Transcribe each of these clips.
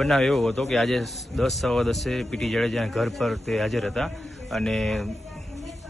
બનાવ એવો હતો કે આજે દસ, સવા દસે પીટી જાડેજાના ઘર પર તે હાજર હતા અને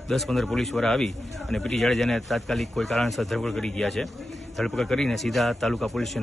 દસ, પંદર પોલીસવાળા આવી અને પીટી જાડેજાને તાત્કાલિક કોઈ કારણસર ધરપકડ કરી ગયા છે. ધરપકડ કરીને સીધા તાલુકા પોલીસ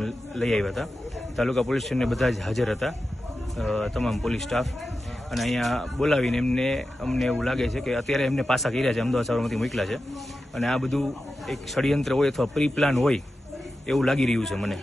લઈ આવ્યા હતા. તાલુકા પોલીસ સ્ટેશનને બધા જ હાજર હતા તમામ પોલીસ સ્ટાફ. અને અહીંયા બોલાવીને એમને, અમને એવું લાગે છે કે અત્યારે એમને પાછા કર્યા છે, અમદાવાદ સાબરમતી મોકલા છે. અને આ બધું એક ષડયંત્ર હોય અથવા પ્રી પ્લાન હોય એવું લાગી રહ્યું છે મને.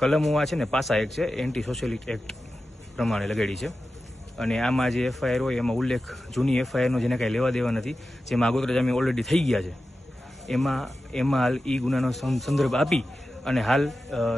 કલમો આ છે ને પાસા એક છે એન્ટી સોશિયલિસ્ટ એક્ટ પ્રમાણે લગાડી છે. અને આમાં જે એફઆઈઆર હોય એમાં ઉલ્લેખ જૂની એફઆઈઆરનો જેને કાંઈ લેવા દેવા નથી જેમાં આગોતરા જામીન ઓલરેડી થઈ ગયા છે. એમાં એમાં હાલ ઈ ગુનાનો સંદર્ભ આપી અને હાલ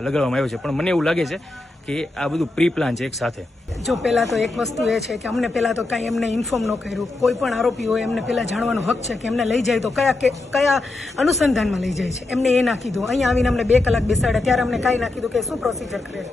લગાડવામાં આવ્યો છે. પણ મને એવું લાગે છે કે આ બધું પ્રી પ્લાન છે એક સાથે. જો પહેલાં તો એક વસ્તુ એ છે કે અમને પહેલાં તો કાંઈ એમને ઇન્ફોર્મ ન કર્યું. કોઈ પણ આરોપી હોય એમને પહેલાં જાણવાનો હક છે કે એમને લઈ જાય તો કયા કે, કયા અનુસંધાનમાં લઈ જાય છે. એમને એ નાખી દો અહીંયા આવીને અમને બે કલાક બેસાડ્યા. ત્યારે અમને કાંઈ નાખી દો કે શું પ્રોસિજર કરે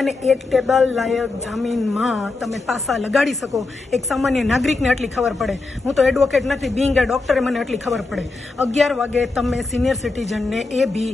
અને એક ટેબલ લાયક જામીનમાં તમે પાસા લગાડી શકો. એક સામાન્ય નાગરિકને આટલી ખબર પડે. હું તો એડવોકેટ નથી બિંગ એ ડૉક્ટરે મને આટલી ખબર પડે. અગિયાર વાગે તમે સિનિયર સિટીઝનને એ બી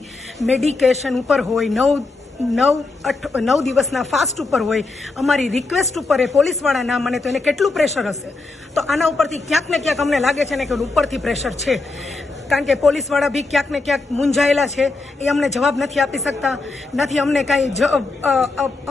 મેડિકેશન ઉપર હોય, નવ નવ અઠ નવ દિવસના ફાસ્ટ ઉપર હોય, અમારી રિક્વેસ્ટ ઉપર એ પોલીસવાળા ના મને તો એને કેટલું પ્રેશર હશે? તો આના ઉપરથી ક્યાંક ને ક્યાંક અમને લાગે છે ને કે ઉપરથી પ્રેશર છે. કારણ કે પોલીસવાળા બી ક્યાંક ને ક્યાંક મૂંઝાયેલા છે, એ અમને જવાબ નથી આપી શકતા, નથી અમને કાંઈ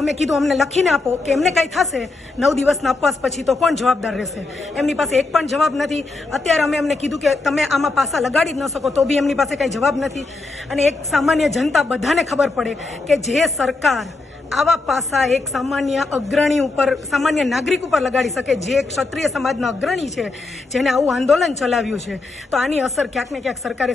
અમે કીધું અમને લખીને આપો કે એમને કાંઈ થશે, નવ દિવસના ઉપવાસ પછી તો કોણ જવાબદાર રહેશે? એમની પાસે એક પણ જવાબ નથી. અત્યારે અમે એમને કીધું કે તમે આમાં પાસા લગાડી જ ન શકો, તો બી એમની પાસે કાંઈ જવાબ નથી. અને એક સામાન્ય જનતા બધાને ખબર પડે કે જે સરકાર આવા પાસા એક સામાન્ય અગ્રણી ઉપર, સામાન્ય નાગરિક ઉપર લગાડી શકે જે એક ક્ષત્રિય સમાજના અગ્રણી છે, જેને આવું આંદોલન ચલાવ્યું છે. તો આની અસર ક્યાંક ને ક્યાંક સરકારે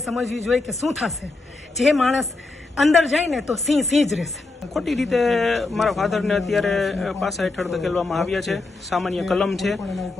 સમજવી જોઈએ કે શું થશે. જે માણસ અંદર જાય ને તો સિંહ સિંહ જ રહેશે. ખોટી રીતે મારા ફાધરને અત્યારે પાસા હેઠળ ધકેલવામાં આવ્યા છે. સામાન્ય કલમ છે,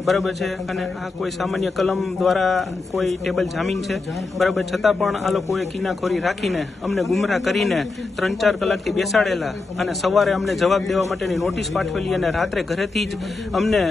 બરાબર છે. અને આ કોઈ સામાન્ય કલમ દ્વારા કોઈ ટેબલ જામીન છે. બરાબર, છતાં પણ આ લોકોએ કિનાખોરી રાખીને, અમને ગુમરાહ કરીને ત્રણ ચાર કલાકથી બેસાડેલા અને સવારે અમને જવાબ દેવા માટેની નોટિસ પાઠવેલી અને રાત્રે ઘરેથી જ અમને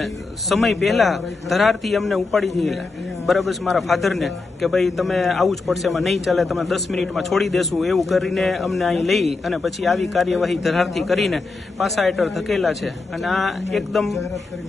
સમય પહેલા ધરારથી અમને ઉપાડી દીધેલા. બરાબર છે મારા ફાધરને કે ભાઈ, તમે આવું જ પડશે, એમાં નહીં ચાલે, તમે દસ મિનિટમાં છોડી દેશું. એવું કરીને અમને અહીં લઈ અને પછી આવી કાર્યવાહી ધરારથી કરીને પાસા હેઠળ ધકેલા છે. અને આ એકદમ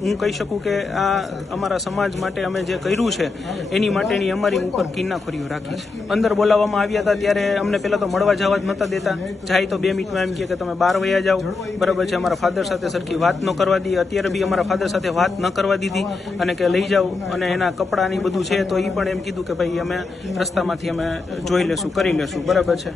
હું કહી શકું કે આ અમારા સમાજ માટે અમે જે કર્યું છે, એની માટેની અમારી ઉપર કિન્નાખોરીઓ રાખી છે. અંદર બોલાવવામાં આવ્યા હતા ત્યારે અમને પહેલાં તો મળવા જવા જ નહોતા દેતા. જાય તો બે મિનિટમાં એમ કહે કે તમે બહાર વયા જાઓ. બરાબર છે, અમારા ફાધર સાથે સરખી વાત ન કરવા દી. અત્યારે બી અમારા ફાધર સાથે વાત ન કરવા દીધી અને કે લઈ જાઓ અને એના કપડાની બધું છે, તો એ પણ એમ કીધું કે ભાઈ અમે રસ્તામાંથી અમે જોઈ લેશું, કરી લેશું. બરાબર છે.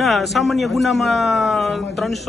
ના, સામાન્ય ગુનામાં ત્રણસો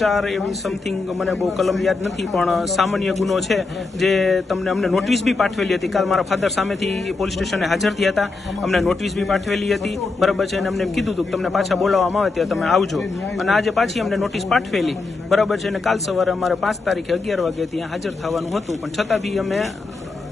ચાર એવી સમથિંગ મને બહુ કલમ યાદ નથી, પણ સામાન્ય ગુનો છે જે તમને અમને નોટિસ બી પાઠવેલી હતી. કાલ મારા ફાધર સામેથી પોલીસ સ્ટેશને હાજર થયા હતા. અમને નોટિસ બી પાઠવેલી હતી. બરાબર છે, અને અમને એમ કીધું હતું કે તમને પાછા બોલાવવામાં આવે ત્યાં તમે આવજો. અને આજે પાછી અમને નોટિસ પાઠવેલી. બરાબર છે, અને કાલ સવારે અમારે પાંચ તારીખે અગિયાર વાગે ત્યાં હાજર થવાનું હતું. પણ છતાં બી અમે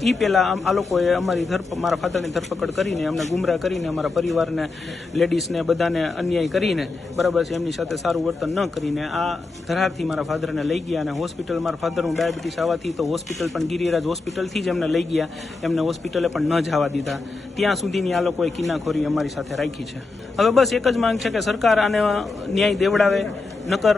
ઈ પહેલાં આ લોકોએ અમારી ધરપ, મારા ફાધરની ધરપકડ કરીને, અમને ગુમરાહ કરીને, અમારા પરિવારને, લેડીઝને બધાને અન્યાય કરીને, બરાબર છે, એમની સાથે સારું વર્તન ન કરીને, આ ધરારથી મારા ફાધરને લઈ ગયા અને હોસ્પિટલ, મારા ફાધરનું ડાયાબિટીસ આવવાથી તો હોસ્પિટલ પણ ગિરિરાજ હોસ્પિટલથી જ એમને લઈ ગયા, એમને હોસ્પિટલે પણ ન જવા દીધા. ત્યાં સુધીની આ લોકોએ કિનાખોરી અમારી સાથે રાખી છે. હવે બસ એક જ માંગ છે કે સરકાર આને ન્યાય દેવડાવે નકર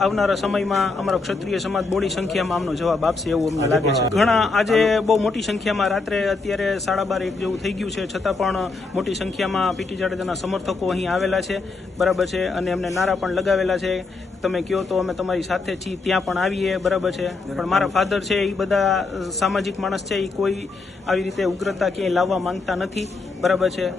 આવનારા સમયમાં અમારો ક્ષત્રિય સમાજ બોડી સંખ્યામાં આમનો જવાબ આપશે એવું અમને લાગે છે. ઘણા આજે બહુ મોટી સંખ્યામાં રાત્રે અત્યારે સાડા બાર એક જેવું થઈ ગયું છે. છતાં પણ મોટી સંખ્યામાં પીટી જાડેજાના સમર્થકો અહીં આવેલા છે. બરાબર છે. અને એમને નારા પણ લગાવેલા છે. તમે કહો તો અમે તમારી સાથે છીએ ત્યાં પણ આવીએ. બરાબર છે. પણ મારા ફાધર છે એ બધા સામાજિક માણસ છે એ કોઈ આવી રીતે ઉગ્રતા ક્યાંય લાવવા માંગતા નથી. બરાબર છે.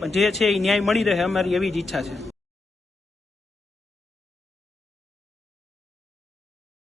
પણ જે છે એ ન્યાય મળી રહે અમારી એવી જ ઈચ્છા છે.